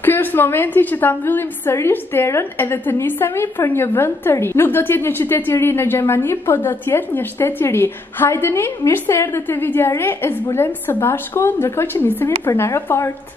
Ky është momenti që ta mbyllim sërish derën edhe të nisemi për një vend të ri. Nuk do të jetë një qytet i ri në Gjermani, po do të jetë një shtet i ri. Hajdeni, mirë se erdhët te videoja e re e zbulojmë së bashku ndërkohë që nisemi për në aeroport.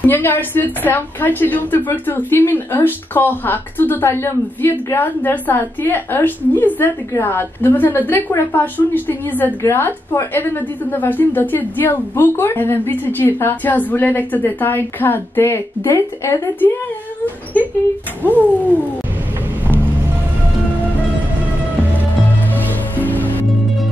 Një nga arsyet pse jam kaq e lumtur për këtë udhëtimin është koha. Këtu do ta lëmë dhjetë gradë, ndërsa atje është njëzet gradë. Domethënë në drekë kur e pashë unë ishte njëzet gradë, por edhe në ditët në vazhdim do të jetë diell bukur, edhe mbi të gjitha, t'ua zbuloj edhe këtë detajin, ka det, det edhe diell. Hi hi. Uuu.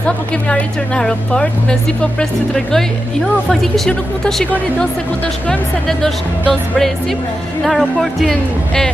Sapo kemi arritur në aeroport, mezi po pres të tregoj, jo, faktikisht ju nuk mund ta shikoni do se ku do shkojmë, se ne do, do zbresim në aeroportin e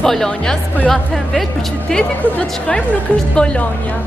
Bolonjas, po jua them vetë, por qyteti ku do të shkojmë nuk është Bolonja.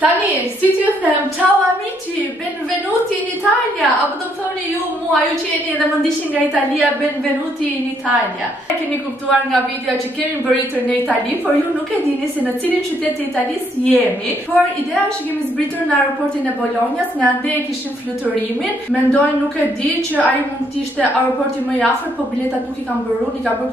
Tani, si t'ju them, ciao amici, benvenuti in Italia, apo të më thoni ju mua, ju që jeni edhe më ndiqni nga Italia, benvenuti in Italia. E keni kuptuar nga video që kemi mbëritur në Itali, por ju nuk e dini se në cilin qytet të Italisë jemi, por ideja është që kemi zbritur në aeroportin e Bolonjës, nga ne e kishim fluturimin. Mendoj, nuk e di, që ai mund të ishte aeroporti më i afërt, por biletat nuk i kam bërë unë, i ka bërë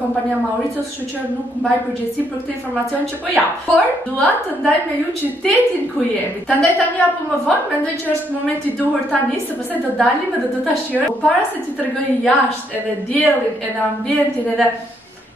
kompania Mauritios, kështu që nuk mbaj përgjegjësi për këtë informacion që po jap. Por, dua të ndaj me ju qytetin ku jemi. Ta ndaj tani apo më vonë? Mendoj që është momenti i duhur tani, se pastaj do dalim edhe do ta shijojmë. Por para se t'ju tregoj jashtë edhe diellin, edhe ambientin, edhe.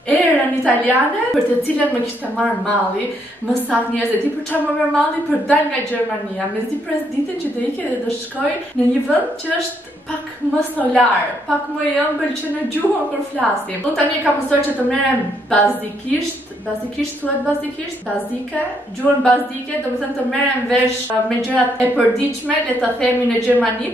Erën italiane për të cilën më kishte marrë malli, më saktë njerëz e di për çfarë më merr malli, për dalë nga Gjermania, mezi pres ditën që të iki dhe të shkoj në një vend që është pak më solar, pak më i ëmbël që në gjuhën kur flasim. Unë tani e kam mësuar që të merrem bazikisht, bazikisht thuhet bazikisht, bazike, gjuhën bazike, domethënë të merrem vesh uh, me gjërat e përditshme, le ta themi në Gjermani,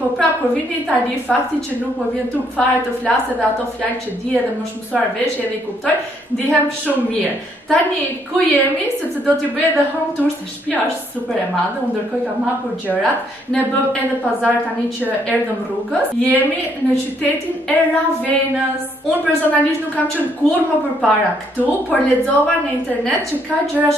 por prapë kur vij në Itali, fakti që nuk më vjen turp fare të flas edhe ato fjalë që di edhe më shumë mësuar vesh edhe i kuptoj, ndihem shumë mirë. Tani, ku jemi, sepse do t'ju bëj edhe home tour, se shpia është super e madhe, unë ndërkohë i kam hapur gjërat, ne bëmë edhe pazar tani që erdhëm rrugës, jemi në qytetin e Ravenës. Unë personalisht nuk kam qenë kurrë më përpara këtu, por lexova në internet që ka gjëra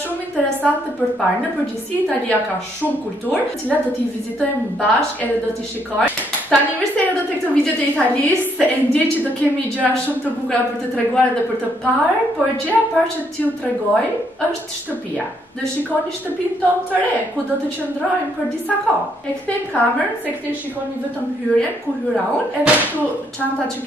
shumë interesante për të parë, në përgjithësi Italia ka shumë. Shumë kulturë, të cilat do t'i vizitojmë bashkë edhe do t'i shikojmë. Tani mirë se erdhët tek këto video të Italisë, se e ndjej që do kemi gjëra shumë të bukura për të treguar edhe për të parë, por gjëja e parë që t'ju tregoj është shtëpia. Do e shikoni shtëpinë tonë të re, ku do të qëndrojmë për disa kohë. E kthejmë kamerën, se këtu e shikoni vetëm hyrjen, ku hyra unë, edhe këtu çantat që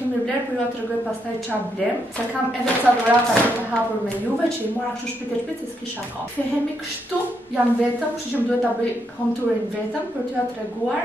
kemi blerë, po jua tregoj pastaj ça blemë, se kam edhe ca dhurata për të hapur me juve, që i mora kështu shpejt e shpejt se s'kisha kohë. Kthehemi kështu. Jam vetëm, kështu që më duhet ta bëj home tourin vetëm për t'ua treguar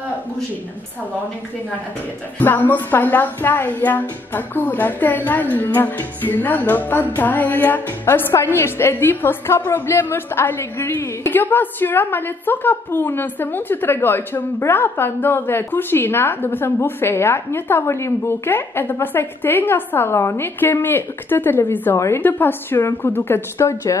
kuzhinën, sallonin këtej nga ana tjetër. Vamos pa la playa, pa curarte el alma, cierra la pantalla. Është spanjisht, e di, po s'ka problem, është alegri. Kjo pasqyra ma lehtësoka punën, se mund t'ju tregoj që mbrapa ndodhet kuzhina, domethënë bufeja, një tavolin buke, edhe pastaj këtej nga salloni, kemi këtë televizorin, këtë pasqyrën ku duket çdo gjë.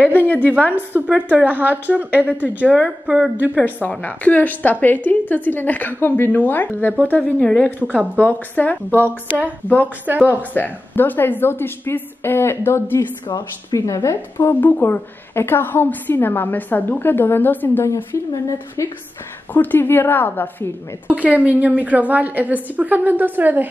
Edhe një divan super të rehatshëm edhe të gjerë për dy persona. Ky është tapeti të cilin e ka kombinuar dhe po ta vini re këtu ka bokse, bokse, bokse, bokse. Ndoshta i zoti i shtëpisë e do disko shtëpinë e vet, po bukur. E ka home cinema me sa duket, do vendosim ndonjë film në Netflix. Kur t'i vi radha filmit. Këtu kemi një mikroval edhe sipër kanë vendosur edhe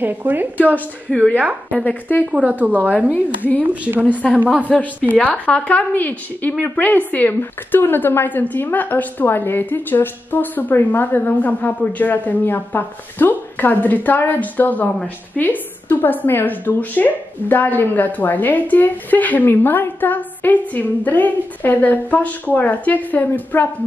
hekurin. Kjo është hyrja. Edhe këtej ku rrotullohemi, vim, shikoni sa e madhe është shpija. A ka miq, i mirëpresim. Këtu në të majtën time është tualeti që është po super i madh edhe unë kam hapur gjërat e mia pak këtu. Ka dritare çdo dhomë e shtëpisë. Këtu pas me është dushi, dalim nga tualeti, kthehemi majtas, ecim drejt edhe pa shkuar atje kthehemi prap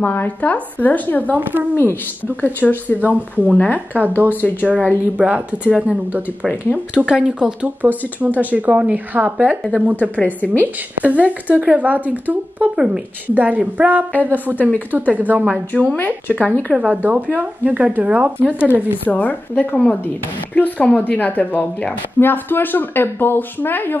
majtas dhe është një dhomë për miqtë. Duket që është si dhomë pune, ka dosje gjëra libra të cilat ne nuk do t'i prekim. Këtu ka një kolltuk, po siç mund ta shikoni hapet edhe mund të presim miq. Dhe këtë krevatin këtu, po për miq. Dalim prapë edhe futemi këtu tek dhoma e gjumit, që ka një krevat dopio, një garderobë, një televizor dhe komodinën, plus komodinat e vogla. Mjaftueshëm e bollshme, jo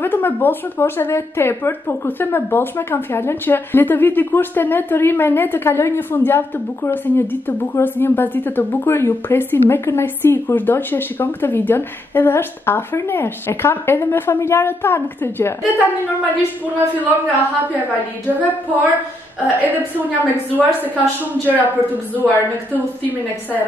vetëm e bollshme, por është edhe e tepërt, por kur them e bollshme kam fjalën që le të vijë dikush te ne të rri me ne të kalojë një fundjavë të bukur ose një ditë të bukur ose një mbasdite të bukur, ju presim me kënaqësi kushdo që e shikon këtë videon, Edhe është afër nesh. E kam edhe me familjarët tanë këtë gjë. Dhe tani normalisht puna fillon nga hapja e valixheve, por edhe pse unë jam e gëzuar se ka shumë gjëra për t'u gëzuar në këtë udhëtimin e kësaj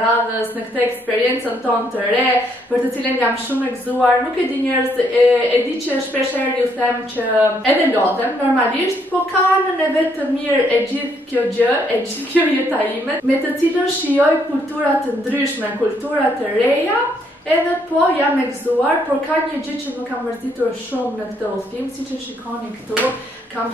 radhës, në këtë eksperiencën tonë të re, për të cilën jam shumë e gëzuar. Nuk e di njerëz, e, e di që shpeshherë ju them që edhe lodhem normalisht, po ka anën e vet të mirë e gjithë kjo gjë, e gjithë kjo jeta ime, me të cilën shijoj kultura të ndryshme, kultura të reja, Edhe po jam e gëzuar, por ka një gjë që më ka mërzitur shumë në këtë udhëtim, siç e shikoni këtu, kam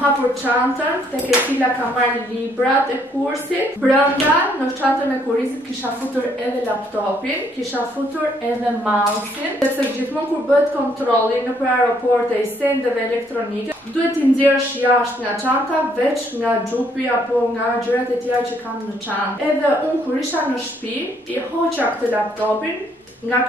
hapur çantën tek e cila kam marrë librat e kursit. Brenda në çantën e kurrizit kisha futur edhe laptopin, kisha futur edhe mouse-in, se gjithmonë kur bëhet kontrolli nëpër aeroporte i sendeve elektronike, duhet t'i nxjerrësh jashtë nga çanta veç nga xhupi apo nga gjërat e tjera që kam në çantë. Edhe unë kur isha në shtëpi, i hoqa këtë laptopin nga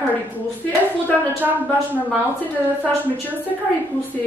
karikusi, e futa në çantë bashkë me mouse-in edhe thashë meqënëse karikusi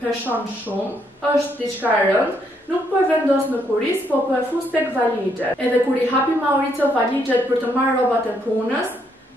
peshon shumë, është diçka e rëndë, nuk po e vendos në kurriz, po po e fus tek valixhet. Edhe kur i hapi Mauricio valixhet për të marrë rrobat e punës,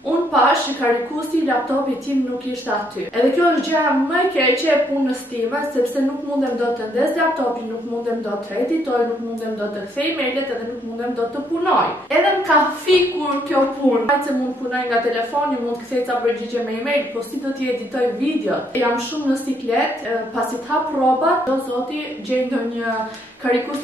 unë pashë që karikusi i laptopit tim nuk ishte aty. Edhe kjo është gjëja më e keqe e punës time, sepse nuk mundem dot të ndez laptopin, nuk mundem dot të editoj, nuk mundem dot të kthej mailet edhe nuk. Mundem dot të punoj. Edhe më ka fikur kjo punë. Hajt se mund të punoj nga telefoni, mund të kthej ca përgjigje me email, po si do t'i editoj videot? Jam shumë në siklet, pasi të hap rrobat, do zoti gjej ndonjë karikus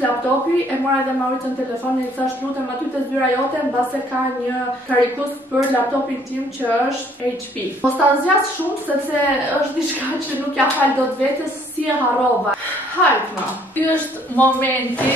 laptopi, e mora edhe Mauricion në telefon e i thash lutem aty te zyra jote mbase ka një karikus për laptopin tim që është HP. Mos ta zgjas shumë sepse është diçka që nuk ia fal dot vetes Si e harrova. Hajt ma. Ky është momenti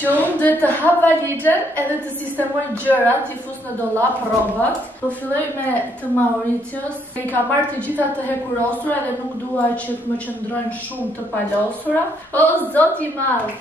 që unë duhet të hap valixhet edhe të sistemoj gjërat, t'i fus në dollap rrobat. Po filloj me të Mauricios. I ka marrë të gjitha të hekurosura dhe nuk dua që të më qëndrojnë shumë të palosura. O zot i madh.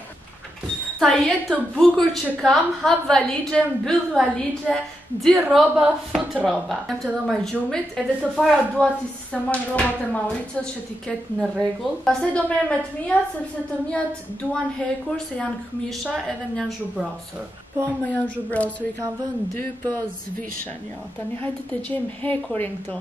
Ça jete të bukur që kam, hap valixhe, mbyll valixhe, nxirr rroba, fut rroba. Jam te dhoma e gjumit, edhe të parat dua t'i sistemoj rrobat e Mauricios që t'i ketë në rregull. Pastaj do merrem me të miat, sepse të miat duan hekur se janë këmisha edhe më janë zhubrosur. Po më janë zhubrosur, i kam vënë dy pa zhveshur, jo. Tani hajde të gjejmë hekurin këtu.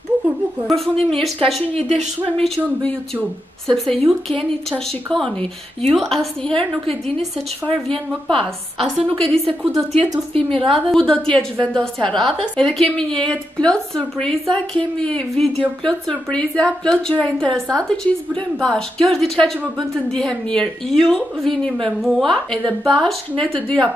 Bukur, bukur. Përfundimisht ka qenë një ide shumë e mirë që unë bëj YouTube, sepse ju keni ça shikoni. Ju asnjëherë nuk e dini se çfarë vjen më pas. As unë nuk e di se ku do të jetë udhëtimi i radhës, ku do të jetë zhvendosja e radhës. Edhe kemi një jetë plot surpriza, kemi video plot surpriza, plot gjëra interesante që i zbulojmë bashkë. Kjo është diçka që më bën të ndihem mirë. Ju vini me mua edhe bashkë Ne të dyja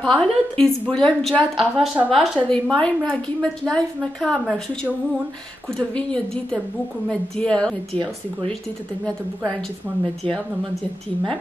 palët i zbulojmë gjërat avash avash edhe i marrim reagimet live me kamerë, kështu që unë kur të vijë një ditë e bukur me diell, me diell sigurisht, ditët e mia të bukura janë gjithmonë me diell në mendjen time,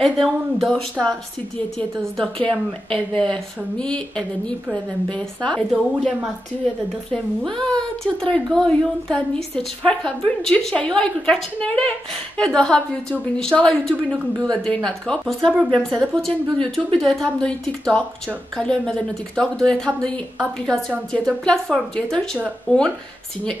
edhe unë ndoshta s'i dihet jetës do kem edhe fëmijë, edhe nipër edhe mbesa, e do ulem aty edhe do them uaa t'ju tregoj unë tani se çfarë ka bërë gjyshja juaj kur ka qenë e re! E do hap youtubin ishalla youtubi nuk mbyllet deri në atë kohë po ska problem se edhe po të jetë mbyll youtubi do jetë hap ndonjë tik tok që kalojmë edhe në tik tok do jetë hap ndonjë aplikacion tjetër platformë tjetër që unë si një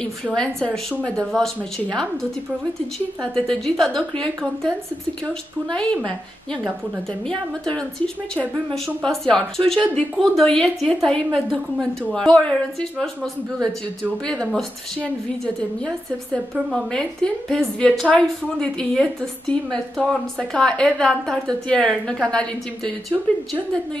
influencer shumë e devotshme që jam do t'i provoj të gjitha dhe të gjitha do krijoj kontent sepse kjo është puna ime Një nga punët e mia më të rëndësishme që e bëj me shumë pasion. Kështu që diku do jetë jeta ime e dokumentuar. Por e rëndësishme është mos mbyllet YouTube-i dhe mos të fshihen videot e mia sepse për momentin pesë vjeçari i fundit i jetës time tonë se ka edhe anëtarë të tjerë në kanalin tim të YouTube-it gjendet në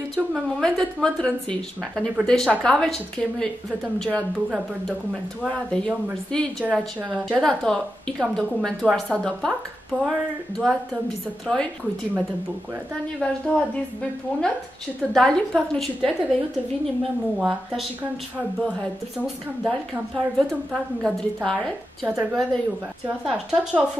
YouTube me momentet më të rëndësishme. Tani përtej shakave që të kemi vetëm gjëra të bukura për të dokumentuar dhe jo mërzi, gjëra që që edhe ato i kam dokumentuar sadopak. Por dua të mbizotërojnë kujtimet e bukura. Tani vazhdo Adis bëj punët, që të dalim pak në qytet edhe ju të vini me mua, ta shikojmë çfarë bëhet, sepse unë s'kam dalë, kam parë vetëm pak nga dritaret, që t'jua tregoj edhe juve. Jua thashë, ça të shoh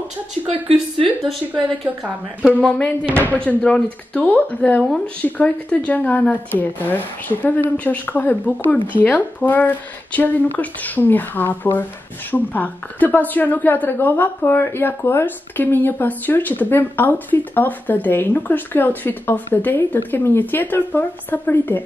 unë, ça të shikojë ky sy, do shikojë edhe kjo kamerë. Për momentin ju po qëndroni këtu dhe unë shikoj këtë gjë nga ana tjetër. Shikoj vetëm që është kohë e bukur, diell, por qielli nuk është shumë i hapur. Shumë pak. Këtë pasqyrën nuk jua tregova, por ja ku është, kemi një pasqyrë që të bëjmë outfit of the day. Nuk është ky outfit of the day, do të kemi një tjetër, por sa për ide.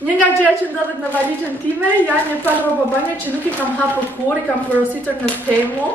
Një nga gjërat që ndodhet në valixhën time janë një palë rroba banjo që nuk i kam hapur kurrë, i kam porositur në temu,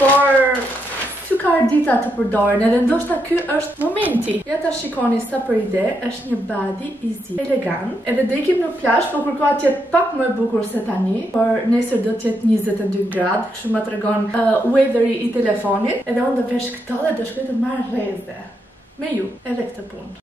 por I ka ardh dita të përdoren edhe ndoshta ky është momenti. Ja ta shikoni sa për ide, është një badi i zi, elegant. Edhe do ikim në plazh, po kur koha të jetë pak më e bukur se tani, por nesër do të jetë njëzet e dy gradë, kështu ma tregon weather-i i telefonit. Edhe unë do vesh këto dhe do shkoj të marr rreze me ju edhe këtë punë.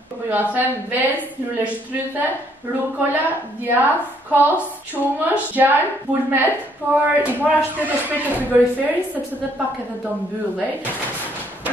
Po jua them vezë, luleshtrydhe, rukola, djath, kos, qumësht, gjalpë, bulmet, por i mora shpejt e shpejt të frigoriferi sepse dhe pak edhe do mbyllej.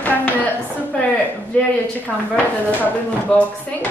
Kam një super blerje që kam bërë dhe do të bëjmë unboxing.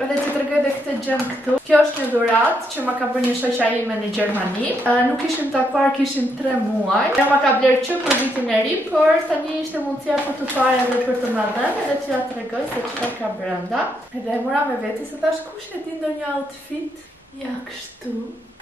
Edhe t'ju tregoj dhe këtë gjënë këtu. Kjo është një dhuratë që ma ka bërë një shoqa ime në Gjermani. Nuk ishim takuar, kishim tre muaj. Kjo ma ka blerë që për vitin e ri, por tani ishte mundësia për t'u parë dhe për të ma dhënë. Edhe që ja të tregoj se çfarë ka brenda. Edhe e mora me vete se thashë kush e di ndonjë outfit ja kështu.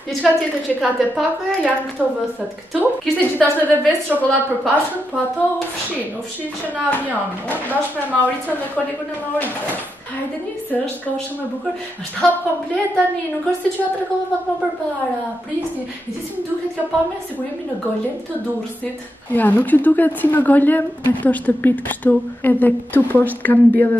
Diçka tjetër që ka te pakoja janë këto vëthet këtu. Kishte gjithashtu edhe vezë çokollate për Pashkët, po ato u fshinë, u fshinë që në avion. Unë bashkë me Mauricion dhe kolegun e Mauricios. Hajde nisë, është kaq shumë e bukur. Është hap komplet tani, nuk është siç ju tregova pak më përpara. Prisni, sesi më duket kjo pamje sikur jemi në Golem të Durrësit. Ja, nuk ju duket si në Golem me këto shtëpit kështu edhe këtu poshtë kanë mbjellë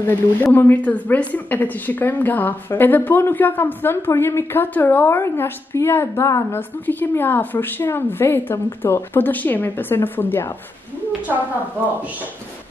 edhe lule. Po më mirë të zbresim edhe t'i shikojmë nga afër. Edhe po nuk jua kam thënë, por jemi 4 orë nga shtëpia e Banës. Nuk i kemi afër, kshu jam vetëm këtu. Po do shihemi psh në fundjavë. Uuu, qa ka bosh.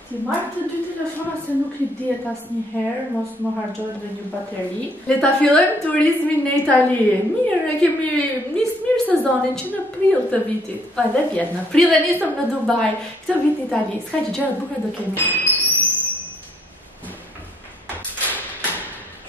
Ti marr të dy telefonat, se nuk i dihet asnjëherë, mos më harxhohet ndonjë bateri. Le ta fillojmë turizmin në Itali. Mirë, e kemi nisur mirë sezonin që në prill të vitit. Po edhe vjet në prill e nisëm në Dubai. Këtë vit në Itali, sa gjëra të bukura do kemi.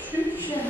Qyqe,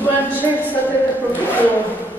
duan qërë sa të të përpërë.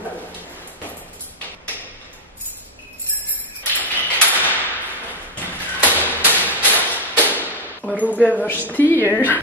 Rrugë e vështirë.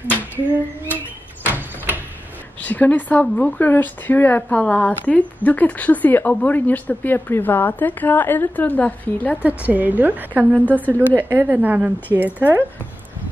Shikoni sa bukur është hyrja e pallatit. Duket kështu si oborri një shtëpie private, ka edhe trëndafila të çelur. Kanë vendosur lule edhe në anën tjetër.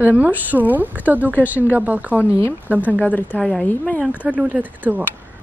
Dhe më shumë, kto dukeshin nga balkoni im, domethënë nga dritarja ime, janë këto lulet këtu.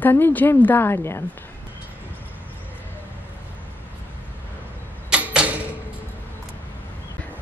Tani gjejmë daljen.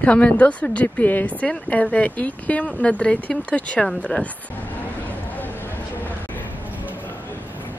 Kam vendosur GPS-in edhe ikim në drejtim të qendrës.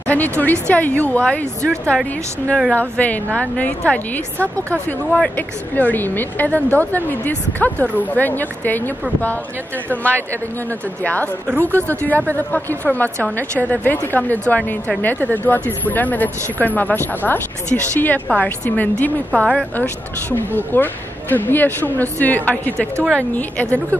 Tani turistja juaj zyrtarisht në Ravenna, në Itali, sapo ka filluar eksplorimin edhe ndodhem midis katër rrugëve një Te një përballë, një në të majtë edhe një në të djathtë. Rrugës do t'ju jap edhe pak informacione që edhe vetë i kam lexuar në internet edhe dua t'i zbulojmë edhe t'i shikojmë avash avash. Si shije e parë, si mendim i parë është shumë bukur, të bie shumë në sy arkitektura, një, edhe nuk e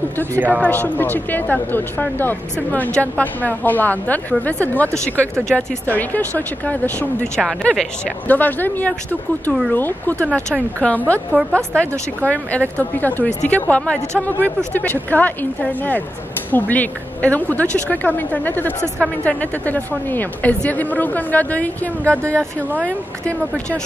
kuptoj pse ka kaq shumë bicikleta këtu, çfarë ndodh? Pse më ngjan pak me Holandën? Përveç se dua të shikoj këto gjërat historike, shoh që ka edhe shumë dyqane. Veshje. Do vazhdojmë një herë kështu kuturu, ku të na çojnë këmbët, por pastaj do shikojmë edhe këto pikat turistike, po ama e di çfarë më bëri përshtypje që ka internet publik. Edhe unë kudo që shkoj kam internet edhe pse s'kam internet te telefoni im. E zgjedhim rrugën nga do ikim, nga do ja fillojmë. Këtej më pëlqen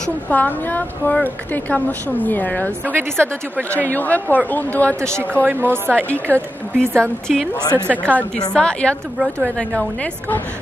shumë pamja, por këtej ka më shumë njerëz. Nuk e di sa do t'ju pëlqejë juve, por unë dua të shikoj mozaikët bizantinë, sepse ka disa, janë të mbrojtur edhe nga UNESCO,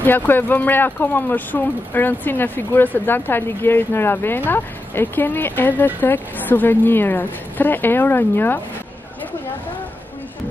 Ja ku e vëmë re akoma më shumë rëndësinë e figurës së Dante Alighierit në Ravenna, e keni edhe tek suvenirët. 3 euro një.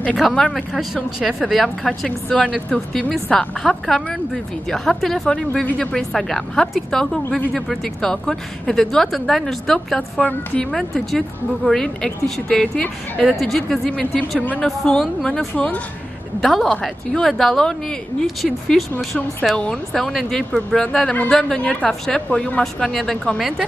E kam marrë me kaq shumë qejf edhe jam kaq e gëzuar në këtë udhëtim sa hap kamerën bëj video, hap telefonin bëj video për Instagram, hap TikTokun bëj video për TikTokun, edhe dua të ndaj në çdo platformë timen, të gjithë bukurinë e këtij qyteti, edhe të gjithë gëzimin tim që më në fund, më në fund Dallohet, ju e dalloni një qind fish më shumë se unë, se unë e ndjej për brënda dhe mundohem ndonjëherë ta fsheh, po ju ma shkruani edhe në komente,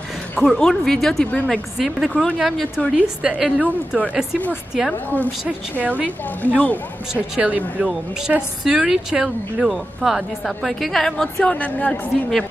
kur unë videot i bëj me gëzim, dhe kur unë jam një turiste e lumtur, e si mos t'jem, kur më sheh qielli blu, më sheh qielli blu, më sheh syri qiell blu, pa, po, disa, po e ke nga emocionet nga gëzimi.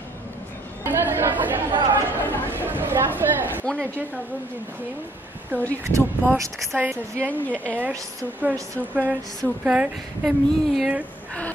Unë e gjeta vendin tim, Do rri këtu poshtë kësaj se vjen një erë super super super e mirë.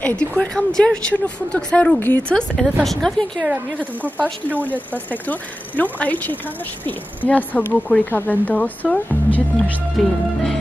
E di kur e kam ndjerë që në fund të kësaj rrugicës, edhe thashë nga vjen kjo era e mirë, vetëm kur pashë lulet pastaj këtu, lum ai që i ka në shpi. Ja sa bukur i ka vendosur, gjithë me shtëpinë.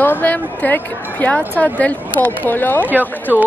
ndodhem tek Piazza del Popolo. Kjo këtu,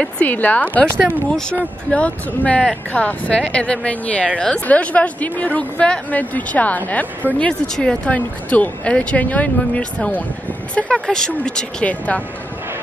e cila është e mbushur plot me kafe edhe me njerëz dhe është vazhdimi i rrugëve me dyqane për njerëzit që jetojnë këtu, edhe që e njohin më mirë se unë. Pse ka kaq shumë biçikleta?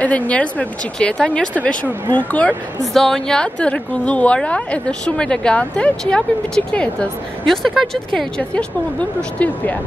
edhe njerëz me biçikleta, njerëz të veshur bukur, zonja të rregulluara, edhe shumë elegante që i japin biçikletës. Jo se ka gjë të keqe, thjesht po më bën përshtypje.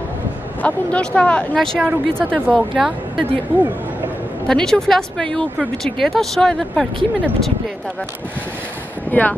Apo ndoshta ngaqë janë rrugicat e vogla, e di. Uh, tani që flas me ju për biçikleta, shoh edhe parkimin e biçikletave. Ja.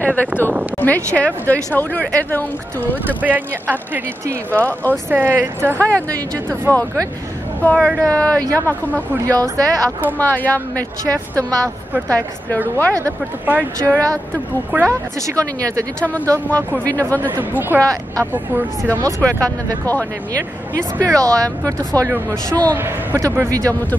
Edhe këtu. Me qejf do isha ulur edhe unë këtu të bëja një aperitivo ose të haja ndonjë gjë të vogël, por jam akoma kurioze, akoma jam me qejf të madh për ta eksploruar edhe për të parë gjëra të bukura. Se shikoni njerëz, e di ça më ndodh mua kur vij në vende të bukura, apo kur, sidomos kur e kanë edhe kohën e mirë, inspirohem për të folur më shumë, për të bërë video më të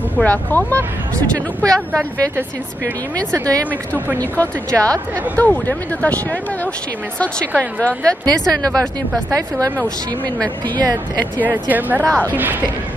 bukura akoma, kështu që nuk po ia ndal vetes inspirimin se do jemi këtu për një kohë të gjatë, edhe do ulemi, do ta shijojmë edhe ushqimin. Sot shikojmë vendet. Nesër në vazhdim pastaj fillojmë me ushqimin, me pijet etj etj me radhë. Ikim këtej.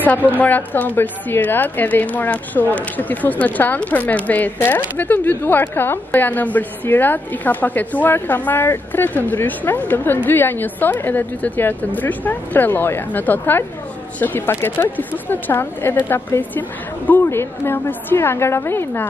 Sapo mora këto ëmbëlsirat, edhe i mora kështu që t'i fus në çantë për me vete. Vetëm dy duar kam, po ja ëmbëlsirat, i ka paketuar, kam marrë tre të ndryshme, domethënë dy janë njësoj edhe dy të tjera të ndryshme, tre lloje. Në total do t'i paketoj, t'i fus në çantë edhe ta presim burrin me ëmbëlsira nga Ravena.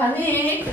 Tani,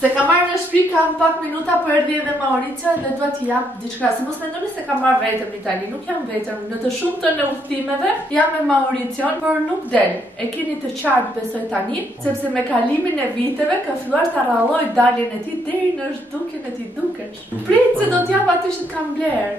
se kam ardhur në shpi, kam pak minuta por erdhi edhe Mauricio dhe duhet t'i jap diçka. Se mos mendoni se kam ardhur vetëm në Itali, nuk jam vetëm në të shumtën e udhëtimeve, jam me Mauricion, por nuk del. E keni të qartë besoj tani, sepse me kalimin e viteve ka filluar ta rrallojë daljen e tij deri në zhdukjen e tij. Dukesh. Prit se do të jap atë që të kam blerë.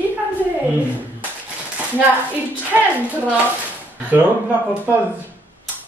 I kam blerë. Nga Ilçen Trok. Trok nga Kostaz.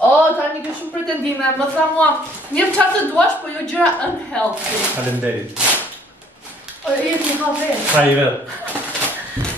O, tani ke shumë pretendime, më tha mua, merr çfarë të duash, po jo gjëra unhealthy. Faleminderit. O do t'i ha vetë. Haji vetë.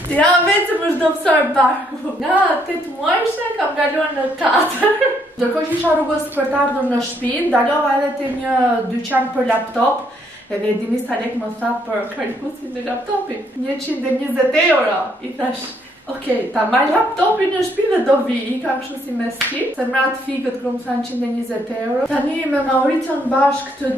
T'i ha vetë se më është dopsuar barku. Nga 8 muajshe kam kaluar në 4. Ndërkohë që isha rrugës për të ardhur në shpi, ndalova edhe te një dyqan për laptop, edhe e dini sa lek më tha për karikuesin e laptopit. 120 euro, i thashë. Ok, ta mbaj laptopin në shpi dhe do vij, i kam kështu si me ski, se m'ra të fikët kur më thanë 120 euro. Tani me Mauricion bashkë të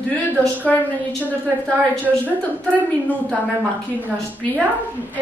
dy, do shkojmë në një qendër tregtare që është vetëm 3 minuta me makinë nga shpia,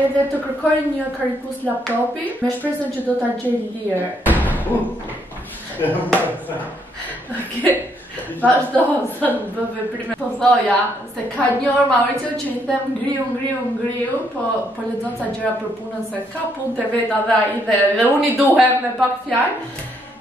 edhe të kërkoj një karikues laptopi, me shpresën që do ta gjej lirë. Ok. Vazhdo, sot bë veprime. Po thoja, se ka një orë Mauricio që i them ngriu, ngriu, ngriu, po, po lexon ca gjëra për punën, se ka punët e veta dhe ai dhe, dhe unë i duhem me pak fjalë.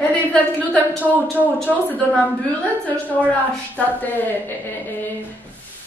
Edhe i them të lutem çohu, çohu, çohu, se do na mbyllet, se është ora 7 e, e, e, e,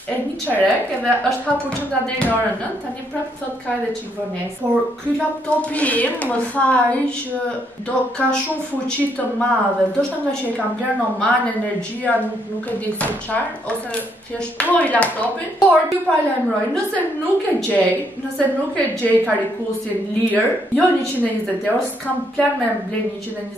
E një çerek edhe është hapur qendra deri në orën nëntë, tani prap thotë ka edhe çik vonesë. Por ky laptopi im më tha ai që do ka shumë fuqi të madhe, ndoshta ngaqë e kam blerë normal, energjia nuk nuk e di se çfarë, ose thjesht lloji i laptopit, por ju paralajmëroj, nëse nuk e gjej, nëse nuk e gjej karikuesin lirë, jo njëqind e njëzet euro, s'kam plan me ble njëqind e njëzet euro,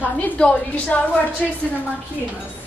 Tani doli, kishte harruar çelësin e makinës.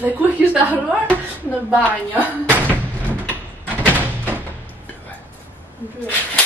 Dhe ku e kishte harruar? Në banjo. Në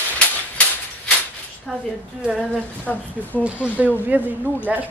72 edhe këta si ku kush dhe ju vjedhi lulesh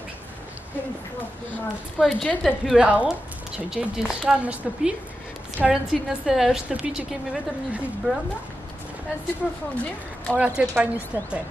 po e gjete hyra unë që gjej gjithçka në shtëpi S'ka rëndësi nëse është shtëpi që kemi vetëm një ditë brenda, e si përfundim, ora 8 pa 25.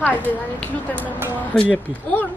Hajde, tani të lutem me mua. O jepi. Unë?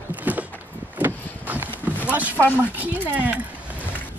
Ua, çfarë makine.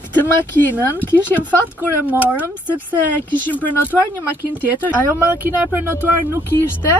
Këtë makinën kishim fat kur e morëm sepse kishim prenotuar një makinë tjetër. Ajo makina e prenotuar nuk ishte,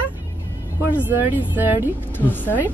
Por zëri, zëri, këtu zëri,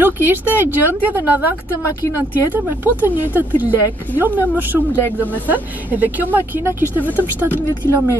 nuk ishte në gjendje dhe na dhanë këtë makinën tjetër me po të njëjtat lekë, jo me më shumë lekë domethënë, edhe kjo makina kishte vetëm 17 km,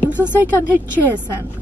domethënë s'ia kanë hequr qesen,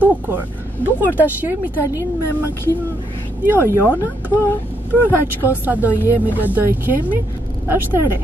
bukur, bukur ta shijojmë Italinë me makinë, jo, jona, po, Për kaq kohë sa do jemi dhe do e kemi, është e re.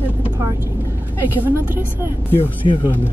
Edhe parking. E ke vënë adresën? Jo, si e kanë.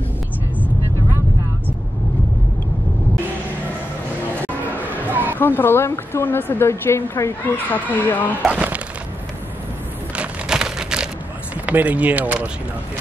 Kontrollojmë këtu nëse do gjejmë karikus apo jo. Pasi me një euro ishin atje.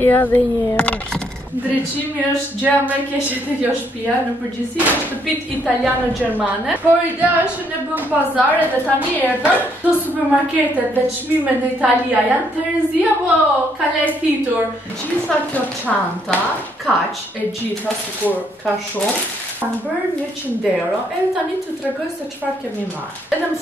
Ja dhe një është. Ndriçimi është gjëja më e keqe te kjo shtëpia, në përgjithësi në shtëpitë italiane, gjermane, por ideja është ne bëmë pazare dhe tani erdhëm te supermarketet dhe çmimet në Itali, a janë terezi apo kanë lajthitur. Gjitha kjo çanta, kaq e gjitha sikur ka shumë, kanë bërë 100 euro, edhe tani t'ju tregoj se çfarë kemi marrë. Edhe më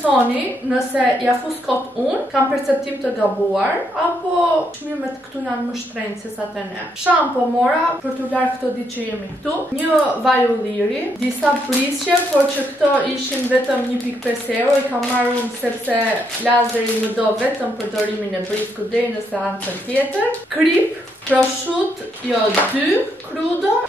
thoni nëse ia fus kot unë, kam perceptim të gabuar, apo çmimet këtu janë më shtrenjtë sesa te ne. Shampo mora për t'u larë këto ditë që jemi këtu, një vaj ulliri, disa brisqe, por që këto ishin vetëm një pikë pesë euro, i kam marrë unë sepse Lazeri më do vetëm përdorimin e briskut deri në seancën tjetër. Kripë, proshutë, jo dy, krudo,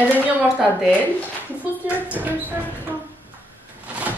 edhe një mortadelë. T'i fut njëherë të tëra këto.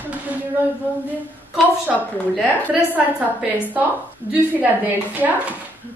Që të liroj vendin. Kofsha pule, tre salca pesto, dy filadelfia.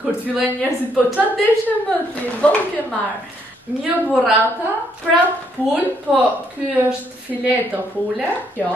Kur të fillojnë njerëzit, po ça t'u desh moj ti, boll ke marrë. Një burrata, prap pulë, po ky është fileto pule, jo.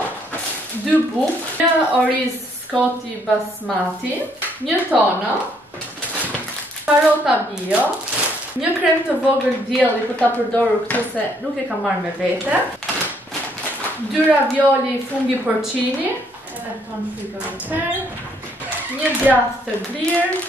Dy bukë, një oriz Skoti basmati, një tono, karota bio, një krem të vogël dielli për ta përdorur këtu se nuk e kam marrë me vete, dy ravioli fungi porcini, edhe këto në frigorifer, një djathë të grirë,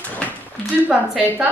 dy panceta,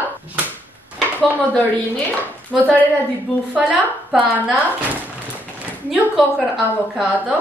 Pomodorini, mozzarella di bufala, pana, një kokërr avokado,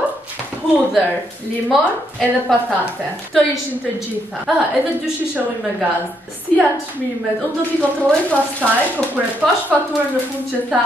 hudhër, limon edhe patate. Këto ishin të gjitha. Ah, edhe dy shishe ujë me gaz. Si janë çmimet? Unë do t'i kontrolloj pastaj, po kur e pashë faturën në fund që tha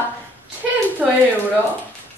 Çento euro,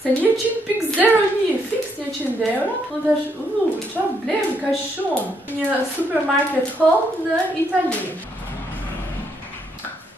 se njëqind pika zero një, fiks njëqind euro, unë thashë, u, ça blemë kaq shumë, një supermarket haul në Itali.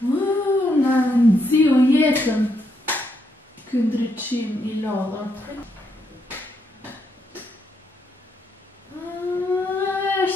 Uuu, na nxiu jetën, ky ndriçim i lodhur.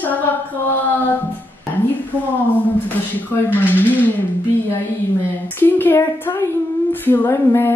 Sa va kot. Ani po mund të të shikoj më mirë bija ime. Skincare time. Fillojmë me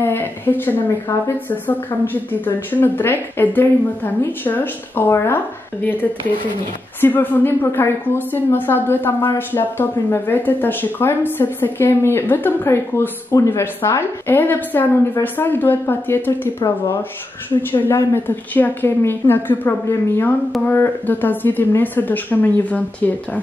heqjen e make-upit se sot kam gjithë ditën që në drekë e deri më tani që është ora 10:31. Si përfundim për karikuesin, më tha duhet ta marrësh laptopin me vete ta shikojmë sepse kemi vetëm karikues universal, edhe pse janë universal duhet patjetër t'i provosh. Kështu që lajme të këqija kemi nga ky problemi jonë, por do ta zgjidhim nesër, do shkojmë në një vend tjetër.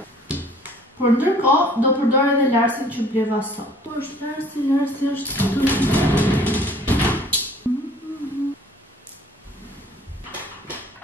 Por ndërkohë do përdor edhe larësin që bleva sot. Po është larësi, larësi është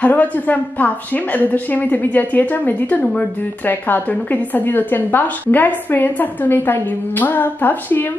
Harrova që them pafshim edhe do shihemi te videoja tjetër me ditën numër 2, 3, 4. Nuk e di sa ditë do të jenë bashkë nga eksperienca këtu në Itali. Mua, pafshim.